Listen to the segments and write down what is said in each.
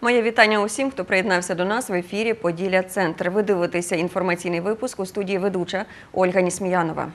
Моє вітання усім, хто приєднався до нас в ефірі Поділля Центр. Ви дивитеся інформаційний випуск у студії ведуча Ольга Нісміянова.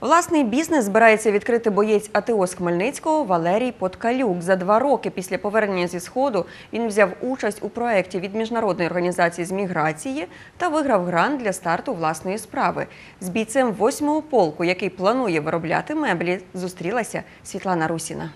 Власний бізнес збирається відкрити боєць АТО з Хмельницького Валерій Подкалюк. За два роки після повернення зі сходу він взяв участь у проєкті від міжнародної організації з міграції та виграв грант для старту власної справи. З бійцем 8-го полку, який планує виробляти меблі, зустрілася Світлана Русіна.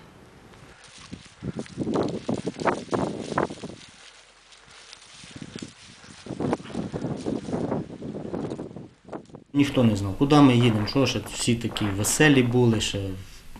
Ніхто не знав, куди ми їдемо, що ще всі такі веселі були, ще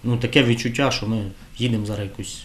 ну таке відчуття, що ми їдемо зараз якусь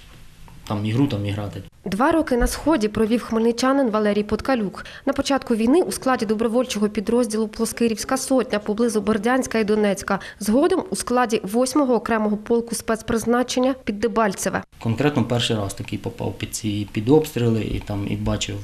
там ігру там і грати. Два роки на сході провів хмельничанин Валерій Подкалюк. На початку війни у складі добровольчого підрозділу Плоскирівська сотня поблизу Бердянська і Донецька. Згодом у складі 8-го окремого полку спецпризначення під Дебальцеве. Конкретно перший раз такий попав під ці під обстріли і там і бачив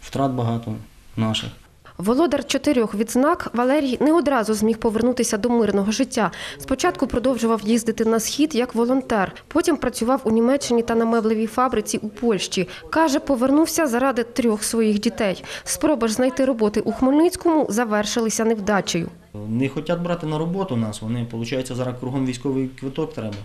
втрат багато наших. Володар чотирьох відзнак Валерій не одразу зміг повернутися до мирного життя. Спочатку продовжував їздити на схід як волонтер. Потім працював у Німеччині та на меблевій фабриці у Польщі. Каже, повернувся заради трьох своїх дітей. Спроби ж знайти роботи у Хмельницькому завершилися невдачею. Не хочуть брати на роботу нас, вони, виходить, зараз кругом військовий квиток треба.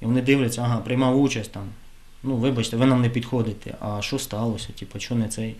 І вони дивляться, ага, приймав участь там. Ну, вибачте, ви нам не підходите. А що сталося? Типу, що не цей?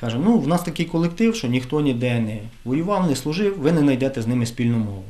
Каже, ну, в нас такий колектив, що ніхто ніде не воював, не служив, ви не знайдете з ними спільну мову.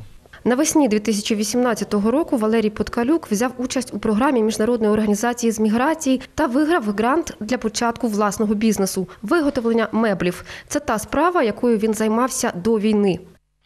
Навесні 2018 року Валерій Подкалюк взяв участь у програмі міжнародної організації з міграції та виграв грант для початку власного бізнесу виготовлення меблів. Це та справа, якою він займався до війни.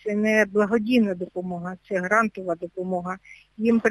Це не благодійна допомога, це грантова допомога. Їм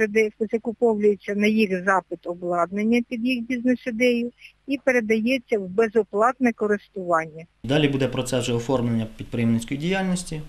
закуповується на їх запит обладнання під їх бізнес-ідею і передається в безоплатне користування. Далі буде процес вже оформлення підприємницької діяльності,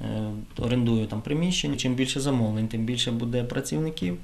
е, орендую там приміщення. Чим більше замовлень, тим більше буде працівників.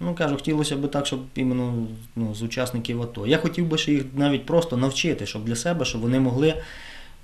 Ну, кажу, хотілося б так, щоб іменно ну, з учасників АТО. Я хотів би ще їх навіть просто навчити, щоб для себе, щоб вони могли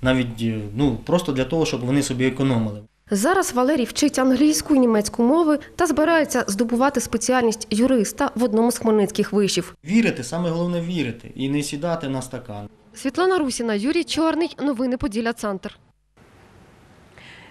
навіть е, ну, просто для того, щоб вони собі економили. Зараз Валерій вчить англійську і німецьку мови та збирається здобувати спеціальність юриста в одному з хмельницьких вишів. Вірити, саме головне вірити і не сідати на стакан. Світлана Русіна, Юрій Чорний. Новини Поділля Центр.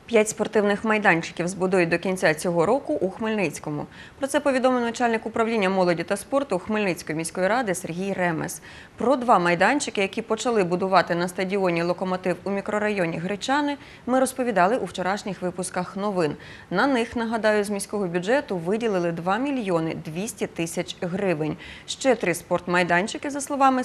П'ять спортивних майданчиків збудують до кінця цього року у Хмельницькому. Про це повідомив начальник управління молоді та спорту Хмельницької міської ради Сергій Ремес. Про два майданчики, які почали будувати на стадіоні Локомотив у мікрорайоні Гречани, ми розповідали у вчорашніх випусках новин. На них, нагадаю, з міського бюджету виділили 2 мільйони 200 тисяч гривень. Ще три спортмайданчики, за словами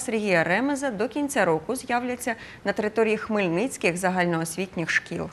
Сергія Ремеза, до кінця року з'являться на території хмельницьких загальноосвітніх шкіл.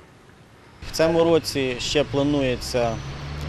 В цьому році ще планується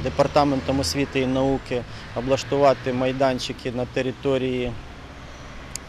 департаментом освіти і науки облаштувати майданчики на території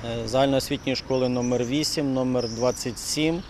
е, загальноосвітньої школи номер 8 номер 27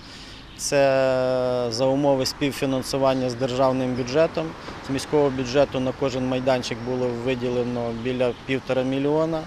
Це за умови співфінансування з державним бюджетом. З міського бюджету на кожен майданчик було виділено біля півтора мільйона.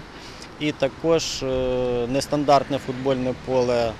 І також е, нестандартне футбольне поле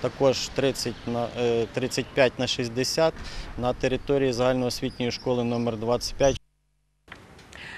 також 30 на, е, 35 на 60 на території загальноосвітньої школи номер 25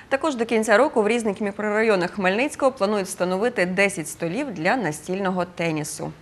Також до кінця року в різних мікрорайонах Хмельницького планують встановити 10 столів для настільного тенісу.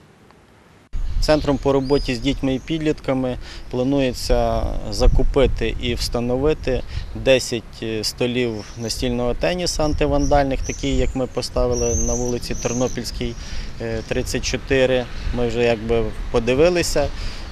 Центром по роботі з дітьми і підлітками планується закупити і встановити 10 столів настільного тенісу антивандальних, такі як ми поставили на вулиці Тернопільській, е, 34. Ми вже якби подивилися.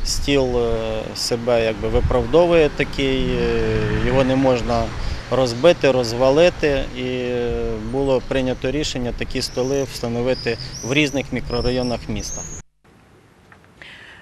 Стіл е, себе якби виправдовує такий, е, його не можна розбити, розвалити. І е, було прийнято рішення такі столи встановити в різних мікрорайонах міста.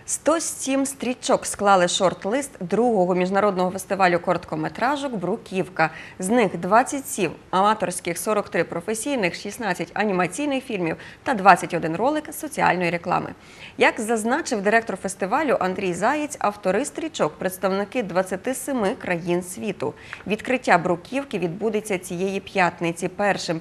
107 стрічок склали шорт-лист другого міжнародного фестивалю короткометражок Бруківка. З них 27 аматорських, 43 професійних, 16 анімаційних фільмів та 21 ролик соціальної реклами. Як зазначив директор фестивалю Андрій Заєць, автори стрічок представники 27 країн світу. Відкриття Бруківки відбудеться цієї п'ятниці. Першим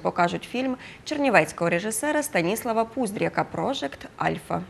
покажуть фільм чернівецького режисера Станіслава Пуздряка «Прожект Альфа».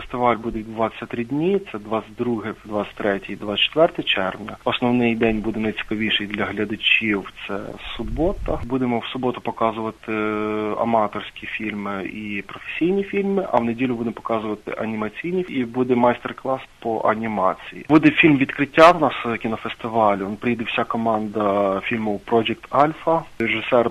Фестиваль буде відбуватися три дні. Це 22, 23 і 24 червня. Основний день буде найцікавіший для глядачів. Це субота. Будемо в суботу показувати е, аматорські фільми і професійні фільми. А в неділю будемо показувати анімаційні і буде майстер-клас по анімації. Буде фільм відкриття в нас е, кінофестивалю. Прийде вся команда фільму Project Alpha, режисер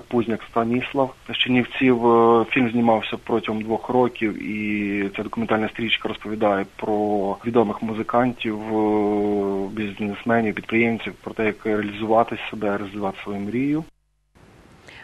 Пузняк Станіслав. З е, фільм знімався протягом двох років, і ця документальна стрічка розповідає про відомих музикантів, е, бізнесменів, підприємців, про те, як реалізувати себе, реалізувати свою мрію.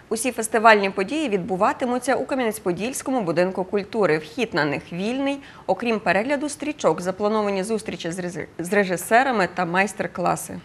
Усі фестивальні події відбуватимуться у Кам'янець-Подільському будинку культури. Вхід на них вільний. Окрім перегляду стрічок, заплановані зустрічі з режисерами та майстер-класи.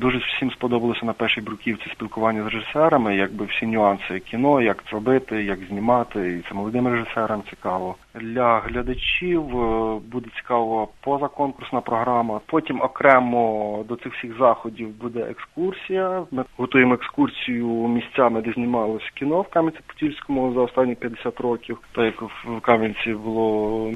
Дуже всім сподобалося на першій бруківці спілкування з режисерами, якби всі нюанси кіно, як це робити, як знімати, і це молодим режисерам цікаво. Для глядачів е, буде цікаво позаконкурсна програма. Потім окремо до цих всіх заходів буде екскурсія. Ми готуємо екскурсію місцями, де знімалось кіно в Кам'янці-Подільському за останні 50 років. Так як в Кам'янці було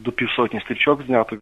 до півсотні стрічок знято.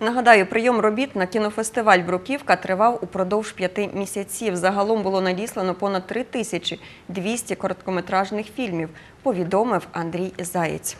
Нагадаю, прийом робіт на кінофестиваль Бруківка тривав упродовж п'яти місяців. Загалом було надіслано понад 3200 короткометражних фільмів, повідомив Андрій Заєць.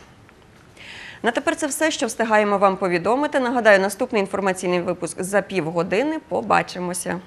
На тепер це все, що встигаємо вам повідомити. Нагадаю, наступний інформаційний випуск за півгодини. Побачимося.